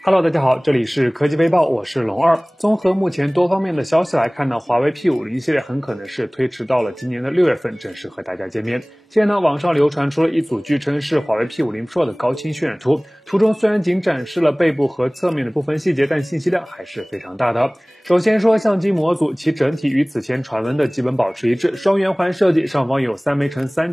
Hello，大家好，这里是科技微报，我是龙二。综合目前多方面的消息来看呢，华为 P 五零系列很可能是推迟到了今年的六月份正式和大家见面。现在呢，网上流传出了一组据称是华为 P 五零 Pro 的高清渲染图，图中虽然仅展示了背部和侧面的部分细节，但信息量还是非常大的。首先说相机模组，其整体与此前传闻的基本保持一致，双圆环设计，上方有三枚呈三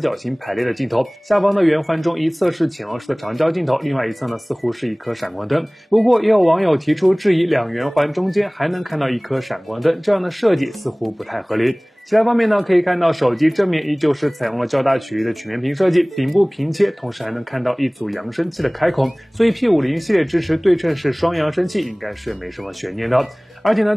角形排列的镜头，下方的圆环中一侧是潜望式的长焦镜头，另外一侧呢似乎是一颗闪光灯。不不过也有网友提出质疑，两圆环中间还能看到一颗闪光灯，这样的设计似乎不太合理。其他方面呢，可以看到手机正面依旧是采用了较大曲率的曲面屏设计，顶部平切，同时还能看到一组扬声器的开孔，所以 P 五零系列支持对称式双扬声器应该是没什么悬念的。而且呢，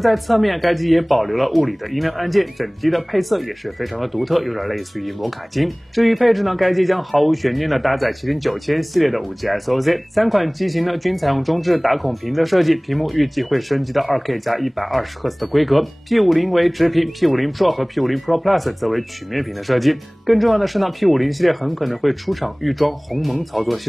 在侧面该机也保留了物理的音量按键，整机的配色也是非常的独特，有点类似于摩卡金。至于配置呢，该机将毫无悬念的搭载麒麟九千系列的五 G SoC，三款机型呢均采用中置打孔屏的设计，屏幕预计会升级到二 K 加一百二十赫兹的规格。P 五零为直屏，P 五零 Pro 和 P 五零 Pro Plus 则为曲面屏的设计。更重要的是呢，P 五零系列很可能会出厂预装鸿蒙操作系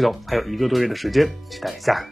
统，还有一个多月的时间，期待一下。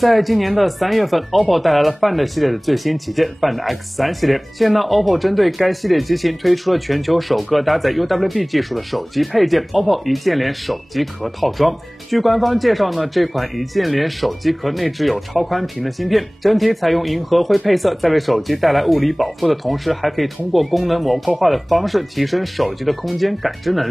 在今年的三月份，OPPO 带来了 Find 系列的最新旗舰 Find X3 系列。现在呢，OPPO 针对该系列机型推出了全球首个搭载 UWB 技术的手机配件 ——OPPO 一键连手机壳套装。据官方介绍呢，这款一键连手机壳内置有超宽屏的芯片，整体采用银河灰配色，在为手机带来物理保护的同时，还可以通过功能模块化的方式提升手机的空间感知能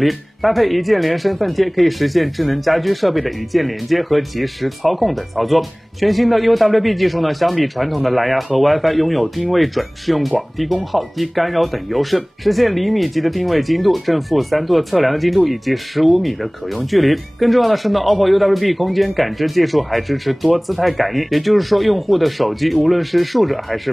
力。搭配一键连身份贴，可以实现智能家居设备的一键连接和即时操控等操作。全新的 UWB 技术呢，相比传统的蓝牙和 WiFi，拥有定位准、适用广、低功耗、低干扰等优势，实现厘米级的定位精度、正负三度的测量精度以及十五米的可用距离。更重要的是呢，OPPO UWB 空间感知技术还支持多姿态感应，也就是说，用户的手机无论是竖着还是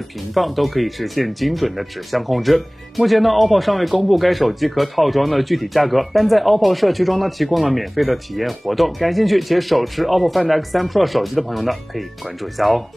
平放，都可以实现精准的指向控制。目前呢，OPPO 尚未公布该手机壳套装的具体价格，但在 OPPO 社区中呢，提供了免费的体验活动。感兴趣且手持 OPPO Find X3 Pro 手机的朋友呢，可以关注一下哦。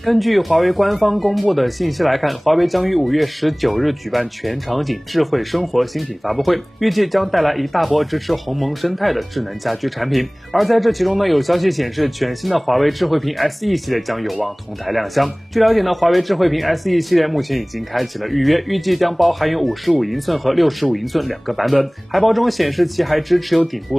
根据华为官方公布的信息来看，华为将于五月十九日举办全场景智慧生活新品发布会，预计将带来一大波支持鸿蒙生态的智能家居产品。而在这其中呢，有消息显示，全新的华为智慧屏 SE 系列将有望同台亮相。据了解呢，华为智慧屏 SE 系列目前已经开启了预约，预计将包含有五十五英寸和六十五英寸两个版本。海报中显示其还支持有顶部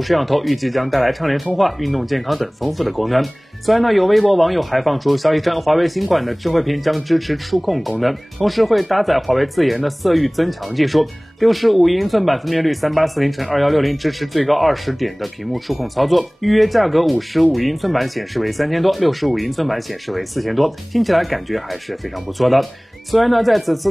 摄像头，预计将带来畅联通话、运动健康等丰富的功能。此外呢，有微博网友还放出消息称，华为新新款的智慧屏将支持触控功能，同时会搭载华为自研的色域增强技术。六十五英寸版分辨率，三八四零乘二幺六零，支持最高二十点的屏幕触控操作。预约价格，五十五英寸版显示为三千多，六十五英寸版显示为四千多。听起来感觉还是非常不错的。此外呢，在此次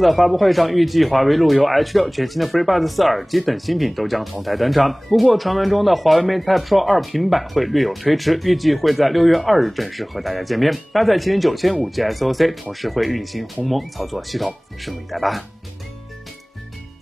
的发布会上，预计华为路由 H 六、全新的 FreeBuds 四耳机等新品都将同台登场。不过，传闻中的华为 MatePad Pro 二平板会略有推迟，预计会在六月二日正式和大家见面。搭载麒麟九千五 G SoC，同时会运行鸿蒙操作系统，拭目以待吧。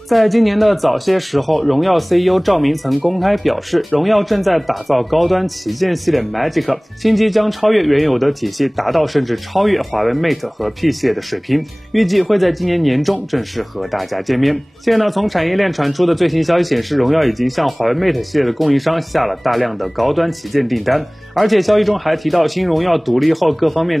在今年的早些时候，荣耀 CEO 赵明曾公开表示，荣耀正在打造高端旗舰系列 Magic 新机，将超越原有的体系，达到甚至超越华为 Mate 和 P 系列的水平，预计会在今年年中正式和大家见面。现在呢，从产业链传出的最新消息显示，荣耀已经向华为 Mate 系列的供应商下了大量的高端旗舰订单。而且消息中还提到，新荣耀独立后，各方面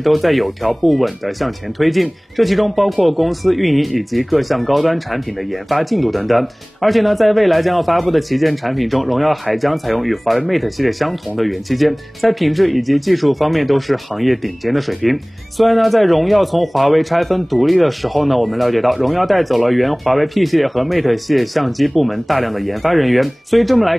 都在有条不紊地向前推进，这其中包括公司运营以及各项高端产品的研发进度等等。而且呢，在未来将要发布的旗舰产品中，荣耀还将采用与华为 Mate 系列相同的元器件，在品质以及技术方面都是行业顶尖的水平。虽然呢，在荣耀从华为拆分独立的时候呢，我们了解到荣耀带走了原华为 P 系列和 Mate 系列相机部门大量的研发人员，所以这么来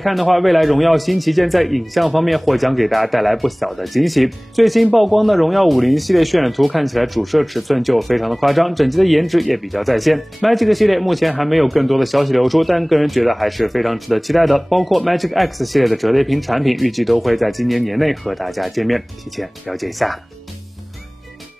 看的话，未来荣耀新旗舰在影像方面或将给大家带。来不小的惊喜。最新曝光的荣耀五零系列渲染图看起来主摄尺寸就非常的夸张，整机的颜值也比较在线。Magic 系列目前还没有更多的消息流出，但个人觉得还是非常值得期待的。包括 Magic X 系列的折叠屏产品，预计都会在今年年内和大家见面，提前了解一下。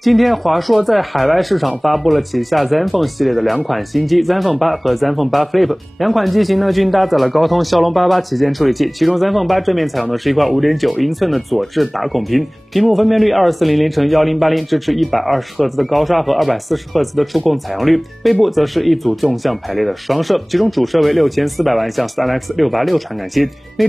今天，华硕在海外市场发布了旗下 Zenfone 系列的两款新机，Zenfone 八和 Zenfone 八 Flip。两款机型呢均搭载了高通骁龙八八旗舰处理器，其中 Zenfone 八正面采用的是一块五点九英寸的左置打孔屏，屏幕分辨率二四零零乘幺零八零，支持一百二十赫兹的高刷和二百四十赫兹的触控采样率。背部则是一组纵向排列的双摄，其中主摄为六千四百万像三 X 六八六传感器，内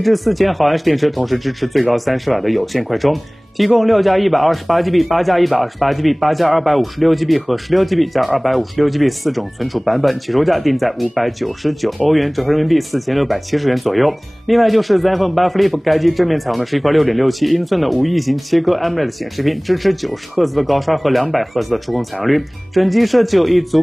置四千毫安时电池，同时支持最高三十瓦的有线快充。提供六加一百二十八 GB、八加一百二十八 GB、八加二百五十六 GB 和十六 GB 加二百五十六 GB 四种存储版本，起售价定在五百九十九欧元，折合人民币四千六百七十元左右。另外就是 Zenfone 8 Flip，该机正面采用的是一块六点六七英寸的无异形切割 AMOLED 显示屏，支持九十赫兹的高刷和两百赫兹的触控采样率。整机设计有一组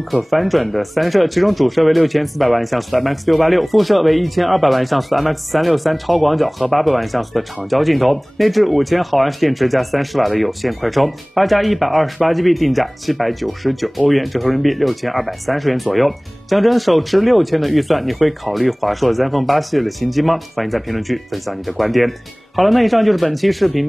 可翻转的三摄，其中主摄为六千四百万像素的 MX 六八六，副摄为一千二百万像素的 MX 三六三超广角和八百万像素的长焦镜头，内置五千毫安时电池加三十瓦的有线快充，八加一百二十八 GB 定价七百九十九欧元，折合人民币六千二百三十元左右。讲真，手持六千的预算，你会考虑华硕 Zenfone 八系列的新机吗？欢迎在评论区分享你的观点。好了，那以上就是本期视频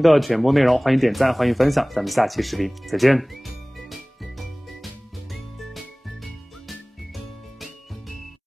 的全部内容，欢迎点赞，欢迎分享，咱们下期视频再见。